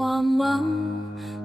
ความหวัง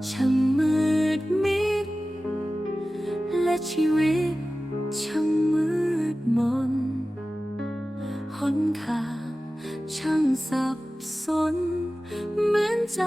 ช่างมืดมิด และชีวิตช่างมืดมนหนขาช่างสับสน เหมือนใจ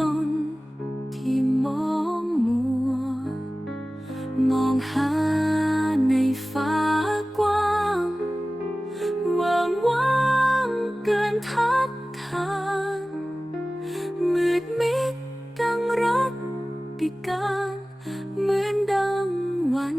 ตน ที่มองมัว มองหาในฟ้ากว้างว่างว่างเกินทัดทาน การเหมือนดังวัน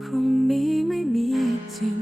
พรุ่งนี้ไม่มีจริง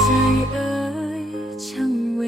ใจเอ่ยช่างเว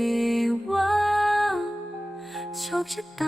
วาโชคชะตา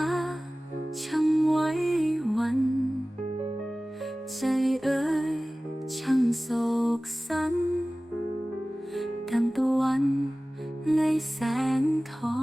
แสงทอ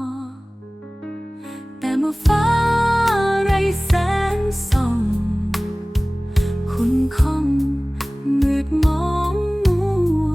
แต่เมื่อฟ้าไรแสงส่อง คุณคงมืดมองมัว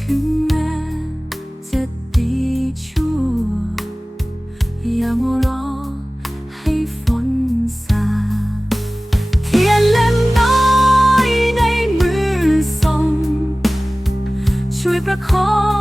ถึงแม้จะดีชั่ว อย่ามัวรอให้ฝนสาเทียนเล่มน้อยในมือส่ง ช่วยประคอง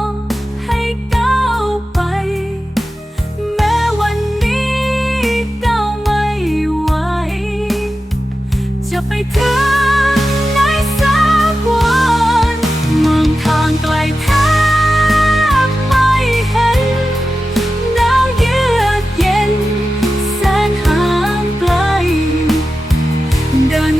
ไปถึงไ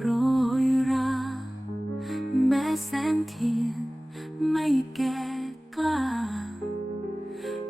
โรยรา แม้แสงเทียนไม่แก่กล้า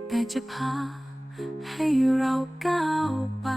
แต่จะพาให้เราก้าวไป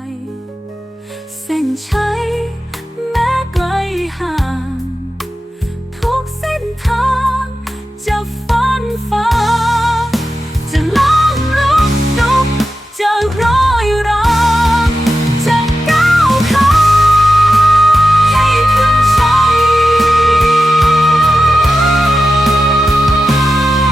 เส้นชัยแม้ไกลห่าง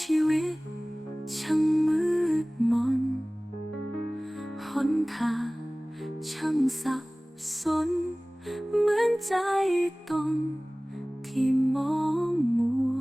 ชีวิตช่างมืดมนหนทางช่างสับสน เหมือนใจตนที่มองมัว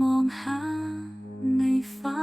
มองหาในฟ้า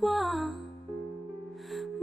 กว้าง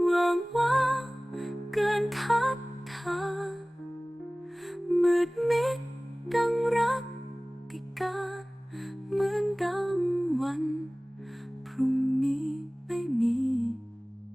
ว่างว่างเกินทัดทามืดมิดดังรักพิการ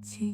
情。